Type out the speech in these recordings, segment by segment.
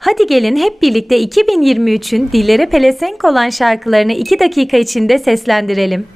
Hadi gelin hep birlikte 2023'ün dillere pelesenk olan şarkılarını 2 dakika içinde seslendirelim.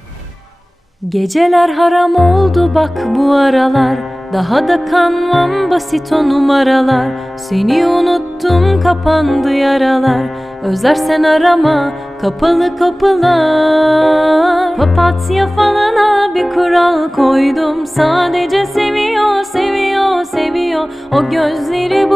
Geceler haram oldu bak bu aralar. Daha da kanmam basit o numaralar. Seni unuttum kapandı yaralar. Özlersen arama kapalı kapılar. Papatya falana bir kural koydum. Sadece seviyor seviyor seviyor. O gözleri bu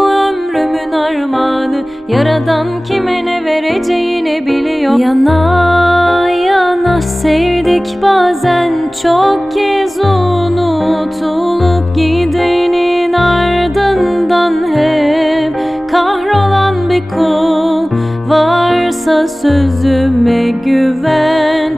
ömrümün armağanı Yaradan kime ne vereceğini biliyor. Yana yana sevdik bazen çok kez unutulup gidenin ardından hep kahrolan bir kul varsa sözüme güven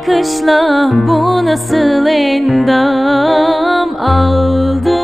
bakışla bu nasıl endam aldı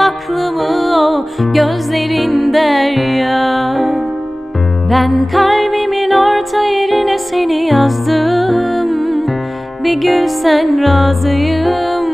aklımı o gözlerin derya. Ben kalbimin orta yerine seni yazdım. Bir gülsen razıyım.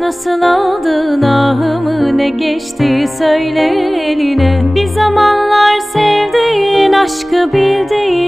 Nasıl aldın ahımı ne geçti söyle eline. Bir zamanlar sevdiğin aşkı bildiğin?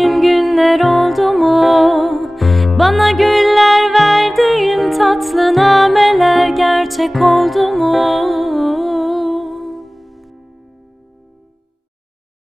Bana güller verdiğin tatlı nameler gerçek oldu?